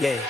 Yeah.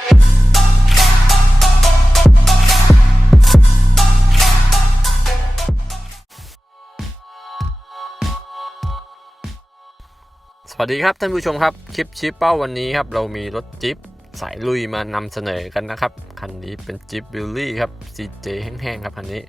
สวัสดีครับท่านผู้ชมครับ คลิปชี้เป้าวันนี้ครับ เรามีรถจิ๊ปสายลุยมานำเสนอกันนะครับ คันนี้เป็นจิ๊ปบิลลี่ครับ CJ แห้งๆครับคันนี้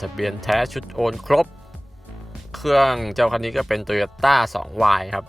ทะเบียนแท้ชุดโอนครบ เครื่องเจ้าคันนี้ก็เป็น Toyota 2Y ครับ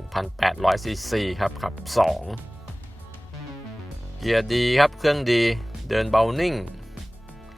1,800 cc ครับขับ 2 เกียร์ดีครับเครื่องดีเดินเบานิ่ง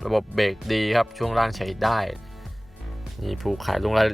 ระบบเบรกดีครับช่วงล่างใช้ได้มีผูกขายลงราย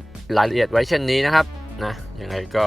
ละเอียดไว้เช่นนี้นะครับนะยังไงก็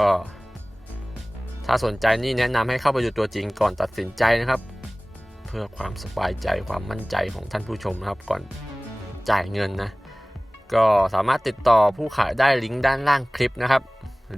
ถ้าสนใจนี่แนะนำให้เข้าไปดูตัวจริงก่อนตัดสินใจนะครับ เพื่อความสบายใจความมั่นใจของท่านผู้ชมนะครับ ก่อนจ่ายเงินนะ ก็สามารถติดต่อผู้ขายได้ลิงก์ด้านล่างคลิปนะครับ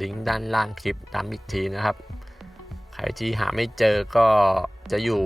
ลิงก์ด้านล่างคลิปตามอีกทีนะครับ ใครที่หาไม่เจอก็จะอยู่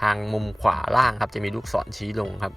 ทางมุมขวาล่างครับ จะมีลูกศรชี้ลงครับ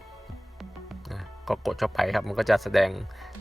นะก็กดเข้าไปครับ มันก็จะแสดง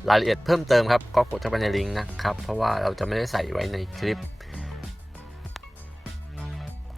รายละเอียดเพิ่มเติมครับ ก็กดเข้าไปในลิงก์นะครับ เพราะว่าเราจะไม่ได้ใส่ไว้ในคลิป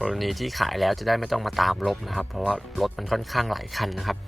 กรณีที่ขายแล้วจะได้ไม่ต้องมาตามลบนะครับ เพราะว่ารถมันค่อนข้างหลายคันนะครับ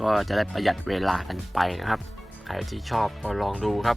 ก็จะได้ประหยัดเวลากันไปนะครับ ใครที่ชอบก็ลองดูครับ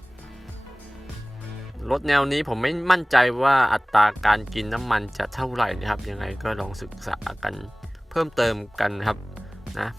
รถแนวนี้ผมไม่มั่นใจว่าอัตราการกินน้ำมันจะเท่าไหร่นะครับ ยังไงก็ลองศึกษากันเพิ่มเติมกันนะครับนะ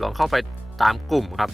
ลองเข้าไปตามกลุ่มครับ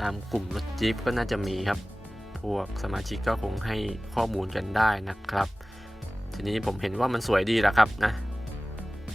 ตามกลุ่มรถจี๊ปก็น่าจะมีครับ พวกสมาชิกก็คงให้ข้อมูลกันได้นะครับ ทีนี้ผมเห็นว่ามันสวยดีแล้วครับนะ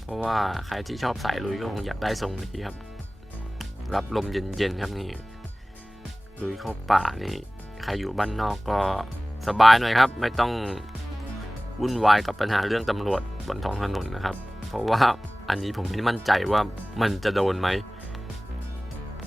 เพราะว่าใครที่ชอบสายลุยก็คงอยากได้ทรงนี้ครับ รับลมเย็นๆครับนี่ลุยเข้าป่านี่ใครอยู่บ้านนอกก็ สบายหน่อยครับ ไม่ต้องวุ่นวายกับปัญหาเรื่องตำรวจบนท้องถนนนะครับ เพราะว่าอันนี้ผมไม่มั่นใจว่ามันจะโดนไหม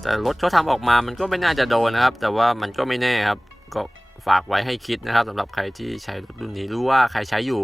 แต่รถเขาทำออกมามันก็ไม่น่าจะโดนนะครับ แต่ว่ามันก็ไม่แน่ครับ ก็ฝากไว้ให้คิดนะครับสำหรับใครที่ใช้รถรุ่นนี้รู้ว่าใครใช้อยู่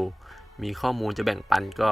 มีข้อมูลจะแบ่งปันก็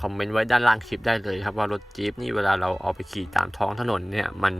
คอมเมนต์ไว้ด้านล่างคลิปได้เลยครับว่ารถจี๊ปนี่เวลาเราเอาไปขี่ตามท้องถนนเนี่ยมัน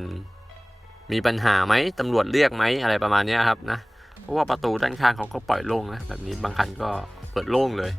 มีปัญหาไหมตำรวจเรียกไหมอะไรประมาณนี้ครับนะ เพราะว่าประตูด้านข้างเขาก็ปล่อยโล่งนะแบบนี้บางคันก็เปิดโล่งเลย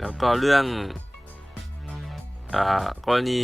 แล้วก็เรื่องอกรณี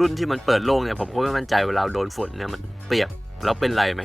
รุ่นที่มันเปิดโล่งเนี่ยผมก็ไม่มั่นใจเวลาโดนฝนเนี่ยมันเปียกแล้วเป็นไรไหม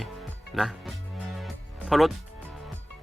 นะเพราะรถ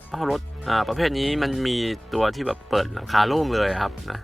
เพราะรถอ่าประเภทนี้มันมีตัวที่แบบเปิดหลังคาโล่งเลยครับนะ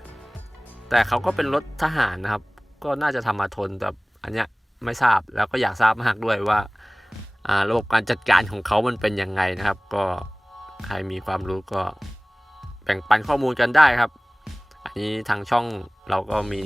แต่เขาก็เป็นรถทหารนะครับ ก็น่าจะทำมาทนแต่อันเนี้ยไม่ทราบแล้วก็อยากทราบมากด้วยว่า ระบบการจัดการของเขามันเป็นยังไงนะครับ ก็ใครมีความรู้ก็แบ่งปันข้อมูลกันได้ครับ อันนี้ทางช่องเราก็มี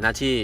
หน้าที่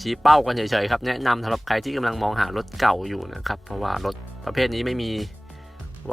ชี้เป้ากันเฉยๆครับ แนะนำสำหรับใครที่กำลังมองหารถเก่าอยู่นะครับ เพราะว่ารถประเภทนี้ไม่มี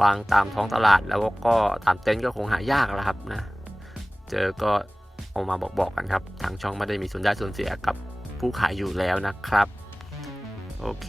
วางตามท้องตลาด แล้วก็ตามเต็นท์ก็คงหายากแล้วครับนะ เจอก็เอามาบอกๆกันครับ ทางช่องไม่ได้มีส่วนได้ส่วนเสียกับผู้ขายอยู่แล้วนะครับ โอเค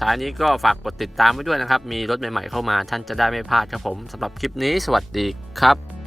ท้ายนี้ก็ฝากกดติดตามไว้ด้วยนะครับ มีรถใหม่ๆเข้ามาท่านจะได้ไม่พลาดครับผมสำหรับคลิปนี้สวัสดีครับ